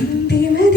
Amen.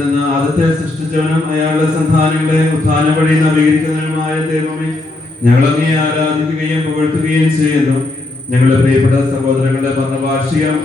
നിന്ന് ആദ്യത്തെ സൃഷ്ടിച്ചവനും അയാളുടെ സന്താനങ്ങളെ ഉത്ഥാന വഴി നവീകരിക്കുന്നതിനുമായ ദൈവമേ ഞങ്ങൾ അങ്ങേ ആരാധിക്കുകയും പുകഴ്ത്തുകയും ചെയ്യുന്നു. ഞങ്ങളുടെ പ്രിയപ്പെട്ട സഹോദരങ്ങളുടെ ഭരണവാർഷികം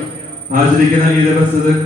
ആചരിക്കുന്ന ഈ ദിവസത്തിൽ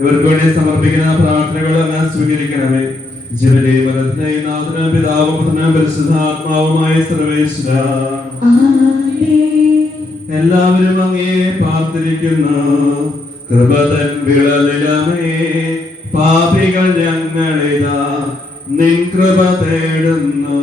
ഇവർക്ക് വേണ്ടി സമർപ്പിക്കുന്ന പ്രാർത്ഥനകൾ അങ്ങ് സ്വീകരിക്കണമേ. ജീവനെയും വരത്തിനെയും നാഥനും പിതാവും പുത്രനും പരിശുദ്ധാത്മാവുമായ സർവേശ്വര. ആമേൻ. എല്ലാവരും അങ്ങേ പാർത്തിരിക്കുന്നു കൃപതൻ വിളനിലമേ തേടുന്നു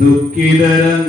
ദുഃഖിതരങ്ങേ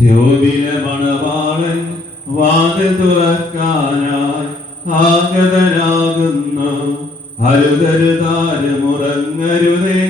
ദ്യോതിലെ മണവാളൻ വാതിൽ തുറക്കാനായി ആഗതനാകുന്നു. അരുതരുതാരമുറങ്ങരുതേ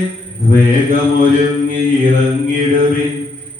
വേഗമൊരുങ്ങി ഇറങ്ങിടുവിൻ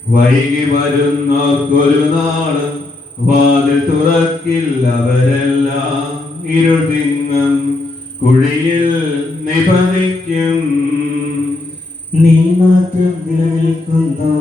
വൈകി വരുന്നവർക്കൊരു നാളും വാതിൽ തുറക്കില്ലവരെല്ലാം ഇരുതിങ്ങും കുഴിയിൽ നിപതിക്കും. നീ മാത്രം നിലനിൽക്കുന്നു.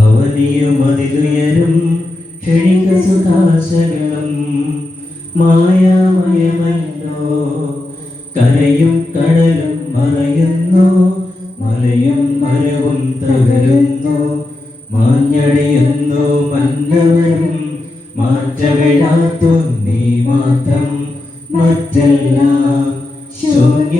അവനിയും അതിലുയരും ക്ഷണിക സുഖാശകളും മായാമയമല്ലോ കരയും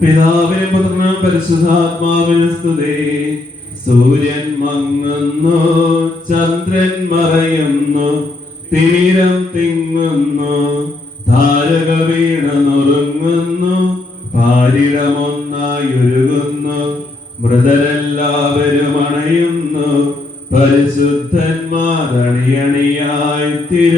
പിതാവിനും പുത്രനും പരിശുദ്ധാത്മാവിന് സ്തുതി. സൂര്യൻ മങ്ങുന്നു ചന്ദ്രൻ മറയുന്നു തീരം തിങ്ങുന്നു താരക വീണ.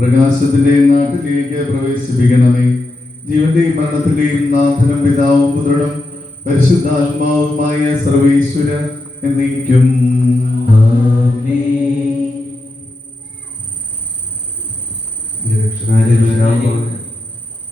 പ്രകാശത്തിന്റെ നാട്ടിലേക്ക് പ്രവേശിപ്പിക്കണമേ. ജീവന്റെയും മരണത്തിന്റെയും നാഥനും പിതാവും പുത്രനും പരിശുദ്ധാത്മാവുമായ സർവേശ്വര എന്നേക്കും.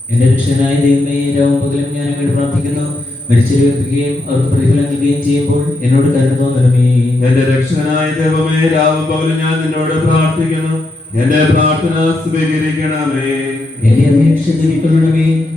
എന്റെ രക്ഷകനായ ദൈവമേ രാവും പകലും ഞാൻ അങ്ങോട്ട് പ്രാർത്ഥിക്കുന്നു. മരിച്ചുകയും അവർക്ക് പ്രതിഫലം നൽകുകയും ചെയ്യുമ്പോൾ എന്നോട് കരുണ തോന്നണമേ. എന്റെ രക്ഷകനായ ദൈവമേ രാവും പകലും ഞാൻ നിന്നോട് പ്രാർത്ഥിക്കുന്നു. എന്റെ പ്രാർത്ഥന സ്വീകരിക്കണമേ. എന്റെ അപേക്ഷ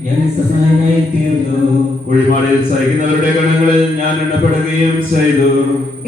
ഞാൻ സഹായമായി തീർന്നു. കുഴിമാടിൽ സഹിക്കുന്നവരുടെ ഗണങ്ങളിൽ ഞാൻ ഇടപെടുകയും ചെയ്തു.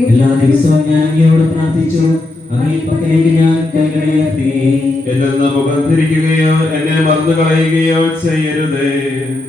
എല്ലാ ദിവസവും ഞാൻ അങ്ങയോട് പ്രാർത്ഥിച്ചു. മുഖം തിരിക്കുകയോ എന്നെ മറന്നു കളയുകയോ ചെയ്യരുതേ.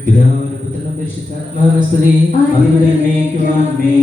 പിതാവിനും പുത്രനും പരിശുദ്ധാത്മാവിനും സ്തുതി. അതിവിടെ എന്നേക്കുമാമേ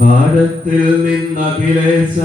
ആഴത്തിൽ നിന്നഖിലേശ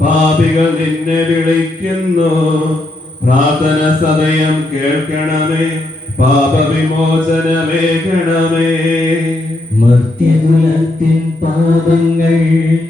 പാപികൾ നിന്നെ വിളിക്കുന്നു. പ്രാർത്ഥന സദയം കേൾക്കണമേ പാപവിമോചനമേകണമേ മർത്യകുലത്തിൻ പാപങ്ങൾ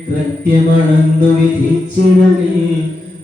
കൃത്യമണന്നു വിധിച്ചിടമേ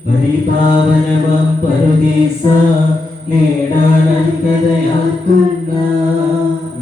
പരിപാവനമാം പറുദീസ നേടാൻ അർഹതയാക്കുന്ന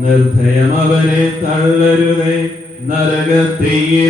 നിർഭയം അവരെ തള്ളരുതേ. നരകത്തീയിലടയ്ക്കരുതേ.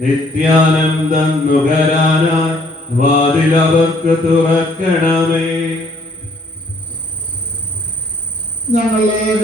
നിത്യാനന്ദം നുകരാനായി വാതിലവർക്ക് തുറക്കണമേ. ഞങ്ങളുടെ ഈ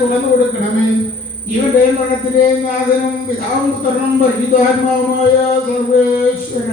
തുറന്നു കൊടുക്കണമേ. ഇവരുടെയും മരണത്തിന്റെയും നാഥനും പിതാവും പുത്രനും പരിശുദ്ധാത്മാവുമായ സർവേശ്വര.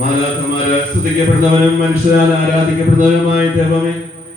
മാലാഖമാരാൽ സ്തുതിക്കപ്പെടുന്നവനും മനുഷ്യരാൽ ആരാധിക്കപ്പെടുന്നവനുമായ ദൈവമേ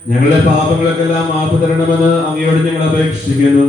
ഞങ്ങളുടെ പാപങ്ങൾക്കെല്ലാം മാപ്പ് തരണമെന്ന് അങ്ങയോട് ഞങ്ങൾ അപേക്ഷിക്കുന്നു.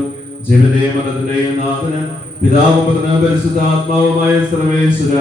ജീവിതയും മരണത്തിന്റെയും നാഥന് പിതാവും പുത്രനും പരിശുദ്ധാത്മാവുമായ സർവേശ്വര.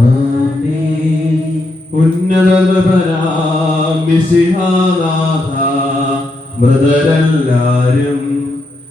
ആമേൻ. ഉന്നതനാഥ മൃതരെല്ലാരും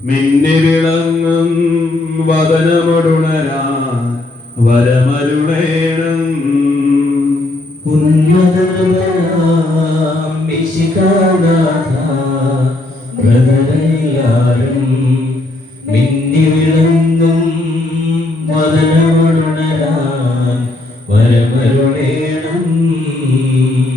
മിന്നി വിളങ്ങും വദനമൊടുണരാൻ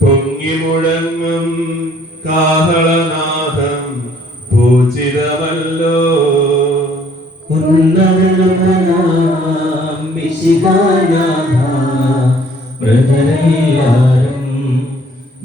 പൊങ്ങി മുഴങ്ങും കാഹളനാഥം പൂജിതമല്ലോ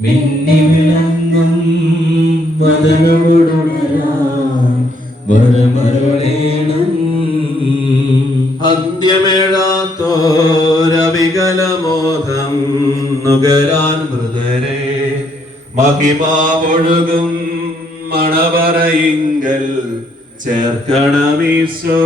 മിന്നി വിളങ്ങും വദനമൊടുണരാൻ വരമരുളേണം. അന്ത്യമേഴാത്തോരവികലമോധം നുകരാൻ മൃതരെ. മഹിമാവൊഴുകും മണവറയിങ്കൽ ചേർക്കണമീശോ.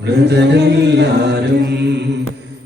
മൃതരെല്ലാരും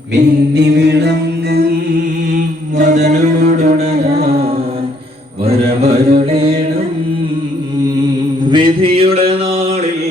മിന്നി വിളങ്ങും നാളിൽ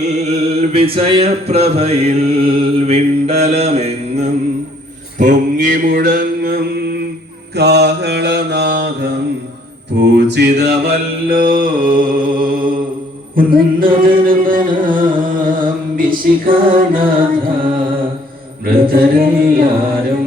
വിജയപ്രഭയിൽ വിണ്ടലമെങ്ങും പൊങ്ങി മുഴങ്ങും കാഹളനാഥം പൂജിതമല്ലോ. ഉന്നതനാം മിശിഹാനാഥ, മൃതരെല്ലാരും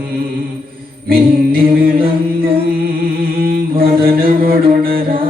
മിന്നി വിളങ്ങും വദനമൊടുണരാൻ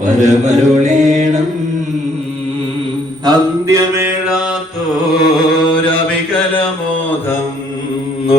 വരവരുളേണം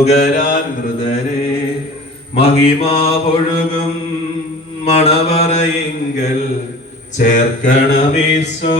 നുകരാൻ മൃതരെ മഹിമാപൊഴുകും മണവറയിങ്കൽ ചേർക്കണമീശോ.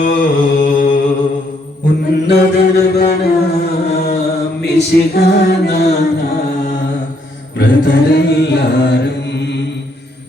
മൃതരെല്ലാരും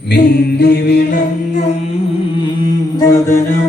മിന്നി വിളങ്ങും വദനമൊടുണരാൻ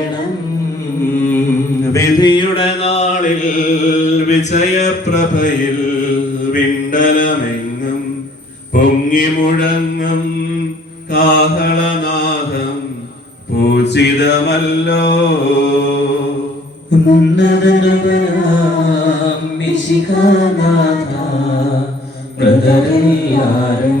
മൃതരെല്ലാരും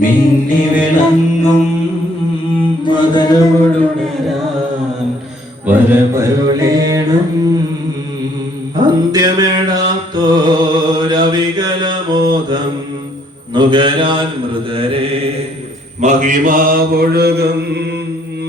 മിന്നി വിളങ്ങും മതലോടുണരാൻ വരവരുളേണം അന്ത്യമേടാത്തോരവികലമോദം നുകരാൻ മൃതരെ മഹിമാവൊഴുകും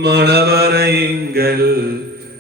മണവറയിങ്കൽ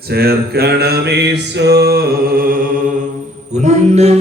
ചേർക്കണമീസോ ഉന്നതനാം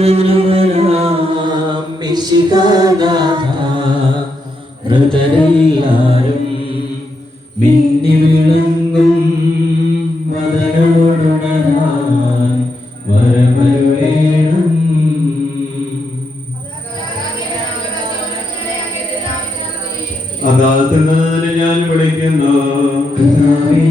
മിശിഹാനാഥ, മൃതരെല്ലാരും മിന്നി വിളങ്ങും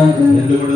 ആർക്ക്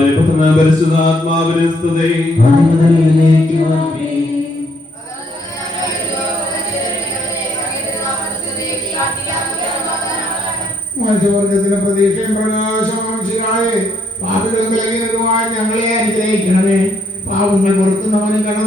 പിതാവിനെ പുത്രന് പരിശുദ്ധാത്മാവിന് സ്തുതി. മനുഷ്യവർഗത്തിന്റെ പ്രതീക്ഷയും പ്രകാശവും പാപികളും ബലഹീനരുമായ ഞങ്ങളെ അനുഗ്രഹിക്കണമേ പാപങ്ങൾ പുറത്തുന്നവനും കട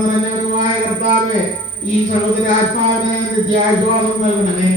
കർത്താവെ ഈ സഹോദര ആത്മാവിന് നിത്യാശ്വാസം നൽകണമേ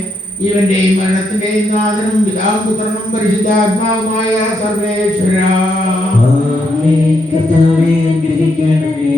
ഇവന്റെയും മരണത്തിന്റെയും നാഥനും പിതാവും പുത്രനും പരിശുദ്ധാത്മാവുമായ സർവേശ്വര. കർത്താവേ, അനുഗ്രഹിക്കണമേ.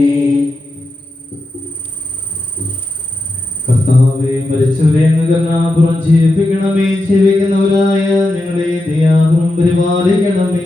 കർത്താവേ മരിച്ചവരെ അങ്ങ് കരുണാപുറം ജീവിപ്പിക്കണമേ. ജീവിക്കുന്നവരായ ഞങ്ങളെ ദയാപുറം പരിപാലിക്കണമേ.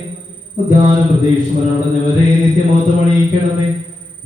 ഉദ്ധാന പ്രതീക്ഷമരണവരെ നിത്യമോത്തം അണിയിക്കണമേ.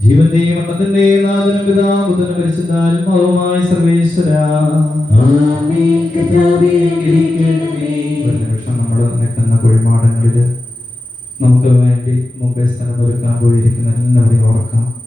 ജീവന്റെയും മരണത്തിന്റെയും നാഥനും പിതാബുധന പരിശുദ്ധാത്മാവുമായ സർവേശ്വര. ഒരു നിമിഷം നമ്മൾ നിൽക്കുന്ന കുഴിമാടങ്ങളിൽ നമുക്ക് വേണ്ടി മുംബൈ സ്ഥലം ഒരുക്കാൻ പോയിരിക്കുന്ന എല്ലാവരെയും ഓർക്കാം.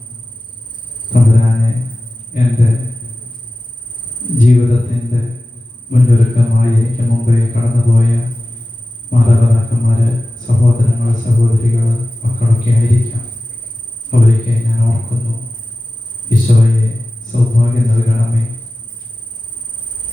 തമ്പുരാനെ എന്റെ ജീവിതത്തിന്റെ മുന്നൊരുക്കമായി എനിക്ക് മുംബൈ കടന്നുപോയ മാതാപിതാക്കന്മാർ സഹോദരങ്ങൾ സഹോദരികൾ മക്കളൊക്കെ ആയിരിക്കാം. അവരെയൊക്കെ ഞാൻ ഓർക്കുന്നു. ഈശോയെ സൗഭാഗ്യം നൽകണമേ.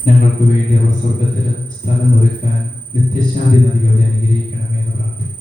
ഞങ്ങൾക്ക് വേണ്ടി അവർ സ്വർഗത്തിൽ സ്ഥലം ഒരുക്കാൻ നിത്യശാന്തി നൽകി അവരെ അനുഗ്രഹിക്കണമേ എന്ന് പ്രാർത്ഥിക്കുക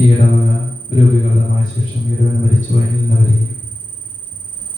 ഈ ഇടവക രോഗികളുടെ ശേഷം ഇരുവൻ മരിച്ചു. കഴിഞ്ഞവരെയും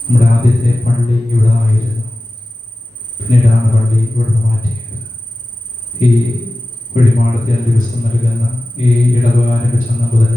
നമ്മുടെ ആദ്യത്തെ പള്ളി ഇവിടെ ആയിരുന്നു. പിന്നീടാണ് പള്ളി ഇവിടുന്ന് മാറ്റിയത്. ഈ കുഴിമാടത്തെ ദിവസം നൽകുന്ന ഈ ഇടവക ആരംഭിച്ച മുതൽ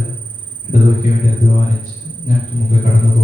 ഇടവയ്ക്ക് വേണ്ടി അധ്വാനിച്ച് ഞങ്ങൾക്ക് മുമ്പ് കടന്നുപോയ.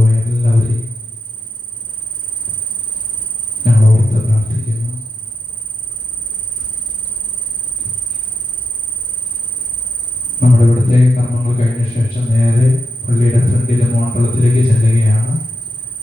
മോണ്ടളത്തിലേക്ക് ചെല്ലുകയാണ്.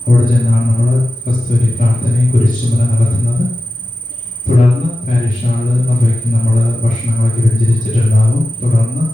അവിടെ ചെന്നാണ് നമ്മൾ കസ്തൂരി പ്രാർത്ഥനയും കുരിശുമല നടത്തുന്നത്. തുടർന്ന് പാരിഷ് ഹാൾ അപ്പോഴേക്കും നമ്മൾ ഭക്ഷണങ്ങളൊക്കെ വ്യഞ്ചരിച്ചിട്ടുണ്ടാവും തുടർന്ന്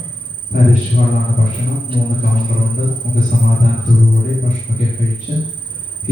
പാരിഷ് ഹാളാണ് ഭക്ഷണം. മൂന്ന് കൗണ്ടറുണ്ട് നമുക്ക് സമാധാനത്തോടുകൂടി ഭക്ഷണമൊക്കെ കഴിച്ച്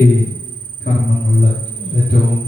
ഈ കർമ്മങ്ങളിൽ ഏറ്റവും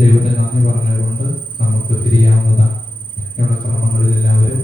ദൈവത്തെ നന്ദി പറഞ്ഞുകൊണ്ട് നമുക്ക് തിരിയാവുന്നതാണ്. ഇങ്ങനെയുള്ള കർമ്മങ്ങളിൽ എല്ലാവരും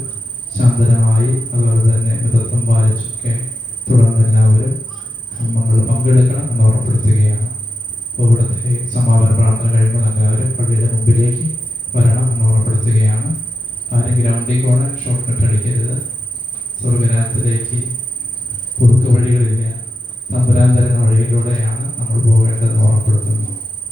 ശാന്തരമായി അതുപോലെ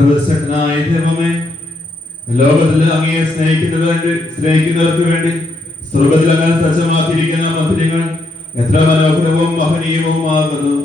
സർവശക്തനായ ദൈവമേ ലോകത്തിൽ അങ്ങയെ സ്നേഹിക്കുന്നവർ സ്നേഹിക്കുന്നവർക്ക് വേണ്ടി സ്വർഗത്തിൽ അങ്ങനെ സജ്ജമാക്കിയിരിക്കുന്ന മധുരങ്ങൾ എത്ര മനോഹരവും മഹനീയവുമാകുന്നു.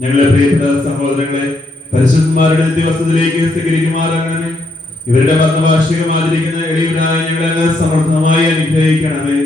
ഞങ്ങളെ പ്രിയപ്പെട്ട സഹോദരങ്ങളെ പരിശുദ്ധന്മാരുടെ ദിവസത്തിലേക്ക് സ്വീകരിക്കുമാറാകണമേ. ഇവരുടെ ഭരണവാർഷികം ആചരിക്കുന്ന എളിയവരായ ഞങ്ങളെ സമൃദ്ധമായി അനുഗ്രഹിക്കണമേ.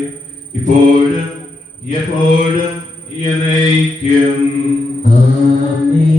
ഇപ്പോഴും എപ്പോഴും എന്നേക്കും ആമേൻ.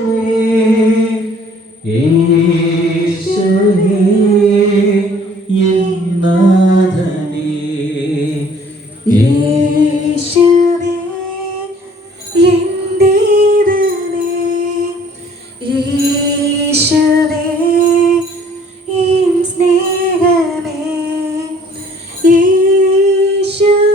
me.